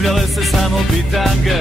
Skupljale se samo bitange.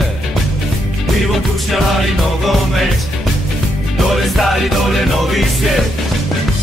Pivo, tušnjava i nogomet. Dole stari, dole novi svijet.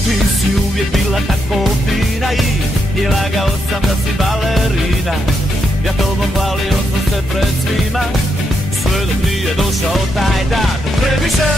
Ti si uvijek bila tako fina i I lagao sam da si balerina. Ja tobom hvalio sam se pred svima. Sve dok nije došao taj dan. Previše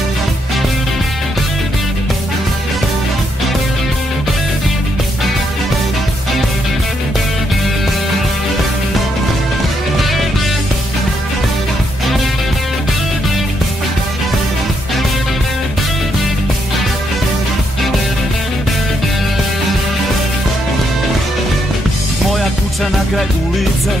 kuća na kraj ulice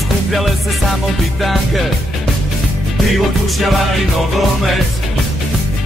Skupljale se samo bitanke. Pivo, tušnjava i nogomet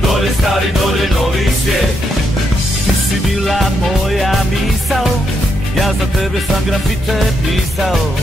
Dolje stari, dolje novi svijet. Ti si bila moja misao Ja za tebe sam grafite pisao.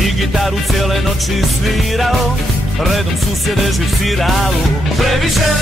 I gitaru cijele noći svirao Redom susjede živciralo Previše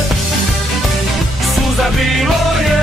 suza bilo je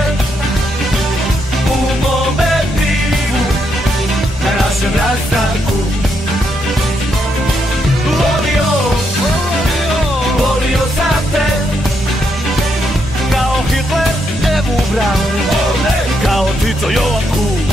そよく